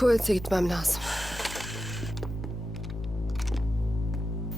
Tuvalete gitmem lazım.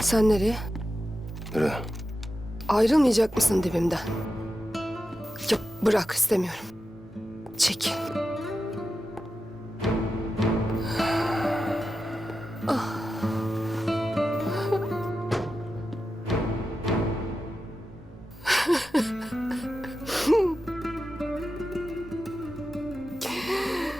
Sen nereye? Yürü. Ayrılmayacak mısın dibimden? Ya bırak istemiyorum. Çekil.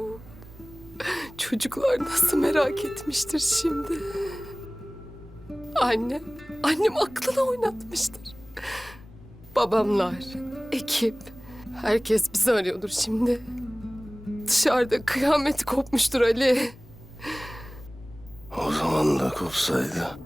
Çocuklar nasıl merak etmiştir şimdi. Annem, annem aklına oynatmıştır. Babamlar, ekip, herkes bizi arıyordur şimdi. Dışarıda kıyamet kopmuştur Ali. O zaman da kopsaydı.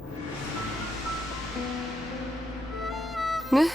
Ne?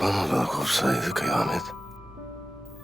Bana da kopsaydı kıyamet.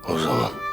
O zaman.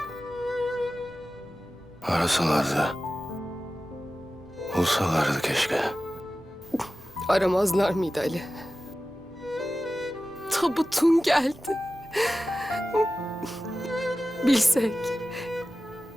Arasalardı. Bulsalardı keşke. Aramazlar mıydı Ali? Tabutun geldi. Bilsek,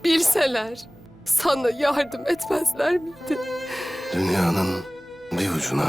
bilseler sana yardım etmezler miydi? Dünyanın bir ucuna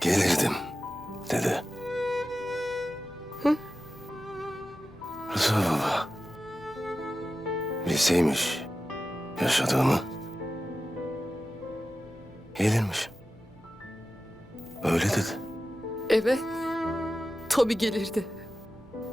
gelirdim dedi. Rıza baba. Bilseymiş yaşadığımı. Gelirmiş. Öyle dedi. Evet, tabii gelirdi.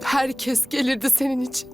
Herkes gelirdi senin için.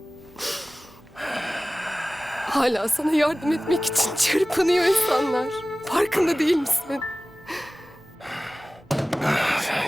Hala sana yardım etmek için çırpınıyor insanlar. Farkında değil misin?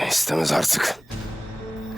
İstemez artık.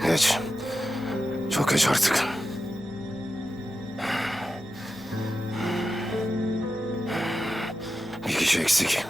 Geç. Çok geç artık. Kişi eksik.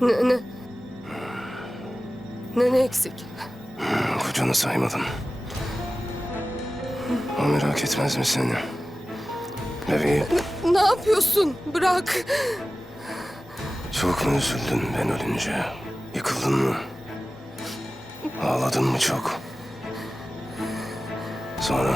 Ne, ne? Ne, ne eksik? Kocanı saymadın. O merak etmez mi seni? Bebeği Ne yapıyorsun? Bırak. çok mu üzüldün ben ölünce? Yıkıldın mı? Ağladın mı çok? Sonra,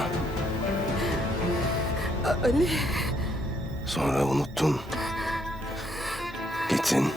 Ali. sonra unuttun. Gittin.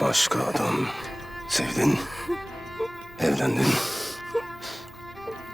Başka adam sevdin. Evlendin.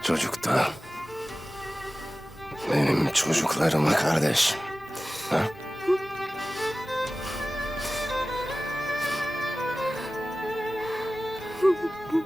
Çocuk da benim çocuklarıma kardeş. Ha?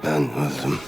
Ben öldüm.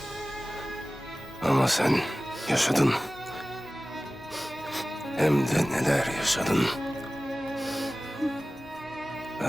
Ama sen yaşadın. Hem de neler yaşadın.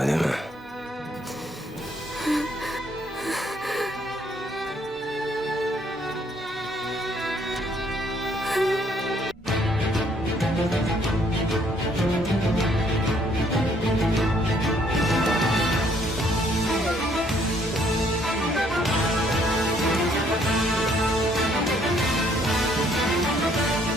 Öyle mi?